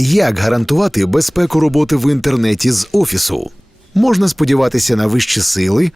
Як гарантувати безпеку роботи в інтернеті з офісу? Можна сподіватися на вищі сили.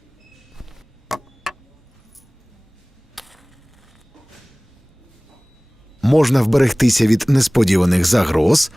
Можна вберегтися від несподіваних загроз.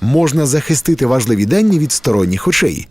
Можна захистити важливі дані від сторонніх очей.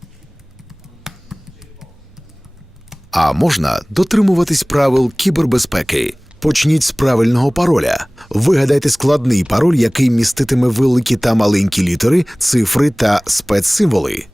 А можна дотримуватись правил кібербезпеки. Почніть з правильного пароля. Вигадайте складний пароль, який міститиме великі та маленькі літери, цифри та спецсимволи.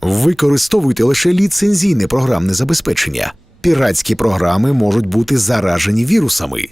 Використовуйте лише ліцензійне програмне забезпечення. Піратські програми можуть бути заражені вірусами.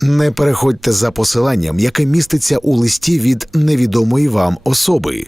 Не переходьте за посиланням, яке міститься у листі від невідомої вам особи.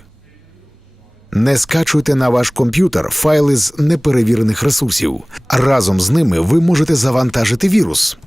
Не скачуйте на ваш комп'ютер файли з неперевірених ресурсів. Разом з ними ви можете завантажити вірус.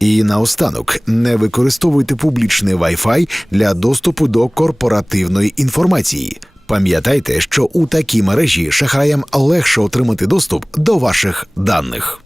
І наостанок не використовуйте публічний Wi-Fi для доступу до корпоративної інформації. Пам'ятайте, що у такій мережі шахраям легше отримати доступ до ваших даних.